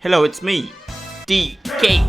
Hello, it's me, DK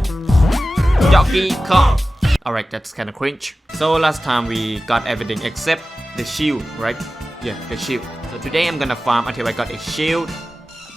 Donkey Kong. Alright, that's kinda cringe. So last time we got everything except the shield, right? Yeah, the shield. So today I'm gonna farm until I got a shield.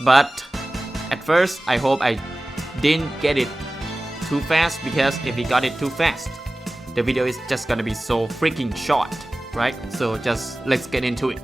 But at first, I hope I didn't get it too fast because if we got it too fast, the video is just gonna be so freaking short, right? So just let's get into it.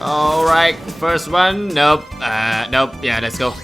Alright, first one, nope, uh, nope, yeah, let's go.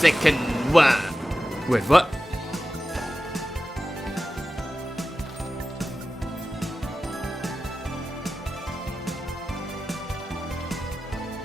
Second one. Wait, what?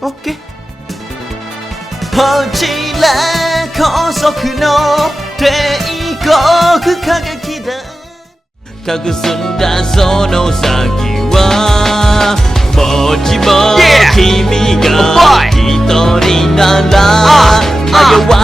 Okay. ポチラ高速の帝国歌劇団託すんだその先は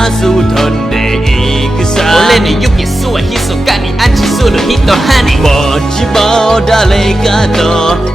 あ迷わず飛んでいくさ俺に行きそうは密かに暗示する人はねもちも誰かと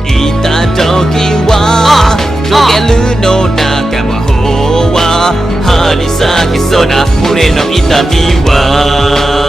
いた時はあ溶けるの中魔法は針咲きそうな胸の痛みは